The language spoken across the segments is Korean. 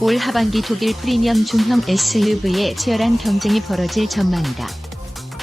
올 하반기 독일 프리미엄 중형 SUV의 치열한 경쟁이 벌어질 전망이다.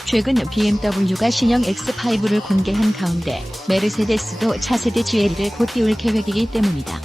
최근 BMW가 신형 X5를 공개한 가운데 메르세데스도 차세대 GL을 곧 띄울 계획이기 때문이다.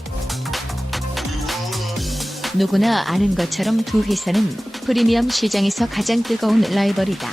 누구나 아는 것처럼 두 회사는 프리미엄 시장에서 가장 뜨거운 라이벌이다.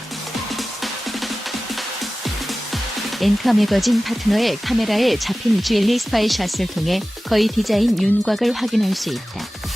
엔카 매거진 파트너의 카메라에 잡힌 GLE 스파이샷을 통해 거의 디자인 윤곽을 확인할 수 있다.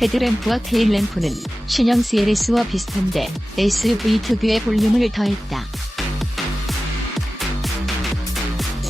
헤드램프와 테일램프는 신형 CLS와 비슷한데 SUV 특유의 볼륨을 더했다.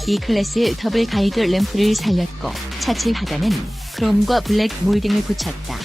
이 클래스의 더블 가이드 램프를 살렸고 차체 하단은 크롬과 블랙 몰딩을 붙였다.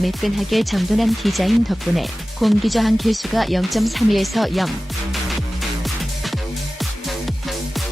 매끈하게 정돈한 디자인 덕분에 공기 저항 계수가 0.32에서 0.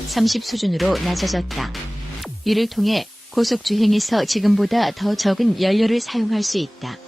30 수준으로 낮아졌다. 이를 통해 고속 주행에서 지금보다 더 적은 연료를 사용할 수 있다.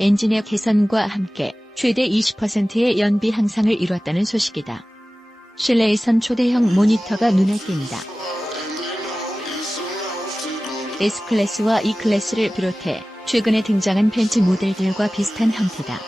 엔진의 개선과 함께 최대 20%의 연비 향상을 이뤘다는 소식이다. 실내에선 초대형 모니터가 눈에 띈다. S클래스와 E클래스를 비롯해 최근에 등장한 벤츠 모델들과 비슷한 형태다.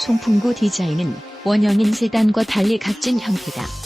송풍구 디자인은 원형인 세단과 달리 각진 형태다.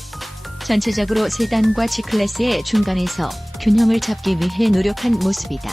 전체적으로 세단과 G클래스의 중간에서 균형을 잡기 위해 노력한 모습이다.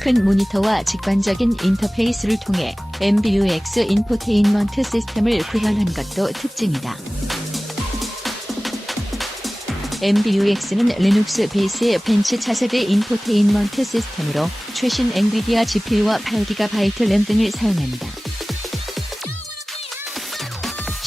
큰 모니터와 직관적인 인터페이스를 통해 MBUX 인포테인먼트 시스템을 구현한 것도 특징이다. MBUX는 리눅스 베이스의 벤츠 차세대 인포테인먼트 시스템으로 최신 엔비디아 GPU와 8GB 램 등을 사용한다.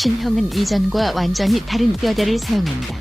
신형은 이전과 완전히 다른 뼈대를 사용한다.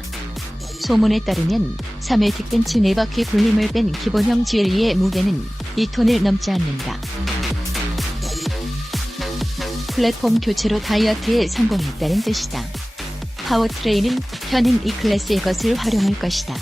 소문에 따르면 3회틱 벤츠 4바퀴 굴림을 뺀 기본형 GLE의 무게는 2톤을 넘지 않는다. 플랫폼 교체로 다이어트에 성공했다는 뜻이다. 파워트레인은 현행 E클래스의 것을 활용할 것이다.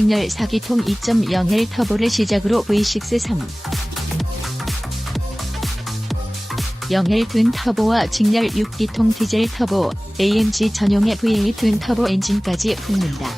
직렬 4기통 2.0L 터보를 시작으로 V6 3 0L 든 터보와 직렬 6기통 디젤 터보, AMG 전용의 V8 든 터보 엔진까지 붙는다.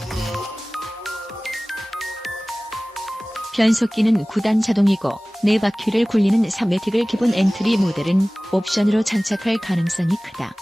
변속기는 9단 자동이고 4바퀴를 굴리는 3매틱을 기본 엔트리 모델은 옵션으로 장착할 가능성이 크다.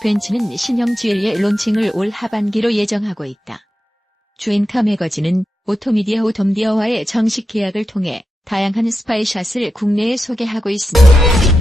벤츠는 신형 GL의 론칭을 올 하반기로 예정하고 있다. 주엔카 매거진은 오토미디어 오톰디어와의 정식 계약을 통해 다양한 스파이샷을 국내에 소개하고 있습니다.